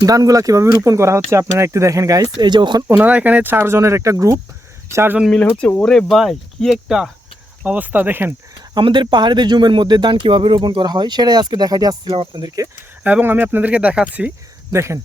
ধানগুলা কীভাবে রোপণ করা হচ্ছে আপনারা একটু দেখেন গাইস এই যে ওখান ওনারা এখানে চারজনের একটা গ্রুপ চারজন মিলে হচ্ছে, ওরে ভাই, কি একটা অবস্থা, দেখেন। আমাদের পাহাড়িদের জুমের মধ্যে ধান কীভাবে রোপণ করা হয়, সেটাই আজকে দেখাতে আসছিলাম আপনাদেরকে। এবং আমি আপনাদেরকে দেখাচ্ছি, দেখেন।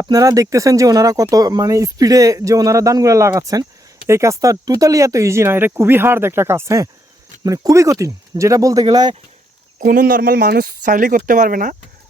আপনারা দেখতেছেন যে ওনারা কত মানে স্পিডে যে ওনারা ধানগুলো লাগাচ্ছেন, এই কাজটা টোটালি এত ইজি না, এটা খুবই হার্ড একটা কাজ হ্যাঁ? মানে খুবই কঠিন, যেটা বলতে গেলে কোনো নর্মাল মানুষ চাইলেই করতে পারবে না।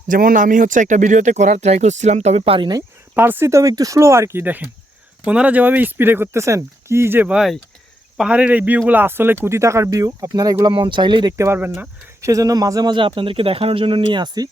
যেমন আমি হচ্ছে একটা ভিডিওতে করার ট্রাই করছিলাম, তবে পারি নাই। পারছি, তবে একটু স্লো আর কি, দেখেন। ওনারা যেভাবে স্পিডে করতেছেন, কি যে ভাই। পাহাড়ের এই ভিউগুলো আসলে কোটি টাকার ভিউ আপনারা এগুলো মন চাইলেই দেখতে পারবেন না। সেজন্য মাঝে মাঝে আপনাদেরকে দেখানোর জন্য নিয়ে আসি।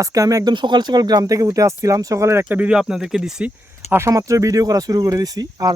আজকে আমি একদম সকাল সকাল গ্রাম থেকে উঠে আসছিলাম, সকালের একটা ভিডিও আপনাদেরকে দিছি। আসা মাত্র ভিডিও করা শুরু করে দিছি। আর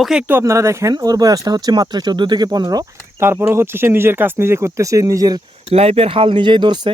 ওকে একটু আপনারা দেখেন, ওর বয়সটা হচ্ছে মাত্র চোদ্দ থেকে পনেরো। তারপরে হচ্ছে সে নিজের কাজ নিজে করতেছে, নিজের লাইফের হাল নিজেই ধরছে।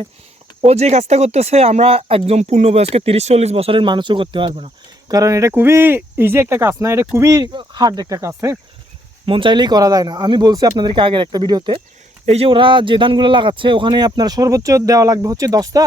ও যে কাজটা করতেছে, আমরা একদম পূর্ণবয়স্ক তিরিশ চল্লিশ বছরের মানুষও করতে পারব না। কারণ এটা খুবই ইজি একটা কাজ না, এটা খুবই হার্ড একটা কাজ হ্যাঁ? মন চাইলেই করা যায় না। আমি বলছি আপনাদেরকে আগের একটা ভিডিওতে, এই যে ওরা যে ধানগুলো লাগাচ্ছে, ওখানে আপনার সর্বোচ্চ দেওয়া লাগবে হচ্ছে দশটা,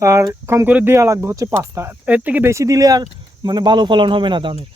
আর কম করে দেওয়া লাগবে হচ্ছে পাঁচটা। এর থেকে বেশি দিলে আর মানে ভালো ফলন হবে না ধানের।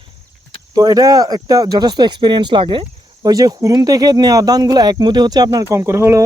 তো এটা একটা যথেষ্ট এক্সপিরিয়েন্স লাগে। ওই যে হুরুম থেকে নেওয়া ধানগুলো এক মুঠে হচ্ছে আপনার কম করে হলেও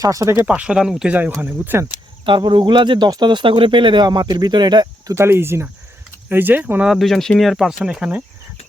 সাতশো থেকে পাঁচশো ধান উঠে যায় ওখানে, বুঝছেন? তারপর ওগুলা যে দশটা দশটা করে পেলে দেওয়া মাটির ভিতরে, এটা টোটালি ইজি না। এই যে ওনারা দুজন সিনিয়র পার্সন এখানে।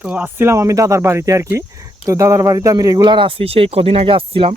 তো আসছিলাম আমি দাদার বাড়িতে আর কি। তো দাদার বাড়িতে আমি রেগুলার আসি সেই কদিন আগে আসছিলাম।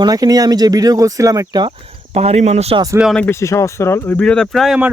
ওনাকে নিয়ে আমি যে ভিডিও করছিলাম একটা, পাহাড়ি মানুষরা আসলে অনেক বেশি সহজ সরল। ওই ভিডিওতে প্রায় আমার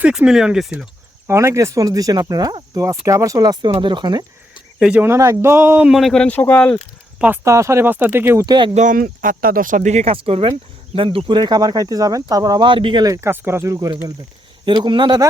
সিক্স মিলিয়ন গেছিল। অনেক রেসপন্স দিয়েছেন আপনারা। তো আজকে আবার চলে আসছে ওনাদের ওখানে। এই যে ওনারা একদম মনে করেন সকাল পাঁচটা, সাড়ে পাঁচটা থেকে উঠে একদম আটটা, দশটার দিকে কাজ করবেন। দেন দুপুরের খাবার খাইতে যাবেন তারপর আবার বিকেলে কাজ করা শুরু করে ফেলবেন। এরকম না দাদা?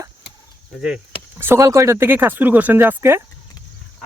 জি সকাল কয়টার থেকে কাজ শুরু করছেন যে আজকে?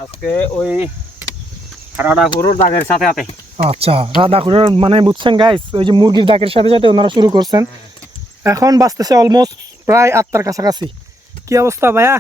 আজকে ওই রাডা গরুর দাগের সাথে সাথে। আচ্ছা রাধা খুঁড়ার মানে বুঝছেন গাইস ওই যে মুরগির ডাকের সাথে সাথে ওনারা শুরু করছেন। এখন বাঁচতেছে অলমোস্ট প্রায় আটটার কাছাকাছি। কি অবস্থা ভাইয়া?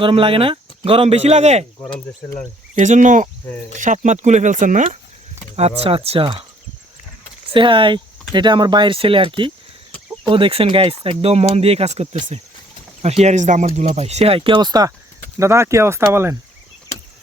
গরম লাগে না? গরম বেশি লাগে? গরম দেশের লাগে। এই জন্য সাত মাত কুলে ফেলছেন না? আচ্ছা আচ্ছা। সে হাই এটা আমার বাইরের ছেলে আর কি। ও দেখছেন গাইস একদম মন দিয়ে কাজ করতেছে। আর হিয়ার ইজ দা আমার দুলা ভাই সে হাই কি অবস্থা? দাদা কি অবস্থা বলেন?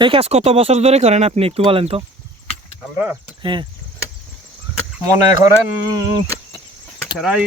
এই কাজ কত বছর ধরে করেন আপনি একটু বলেন তো? আমরা? হ্যাঁ। মনে করেন প্রায়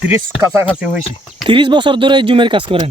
তিরিশ কাছাকাছি হয়েছি। তিরিশ বছর ধরে এই জুমের কাজ করেন।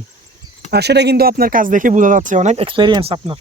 আর সেটা কিন্তু আপনার কাজ দেখে বোঝা যাচ্ছে অনেক এক্সপেরিয়েন্স আপনার।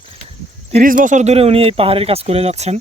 তিরিশ বছর ধরে উনি এই পাহাড়ের কাজ করে যাচ্ছেন।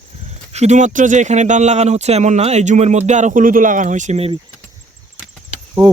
শুধুমাত্র যে এখানে ধান লাগানো হচ্ছে এমন না, এই জুমের মধ্যে আরও হলুদও লাগানো হয়েছে মেবি ও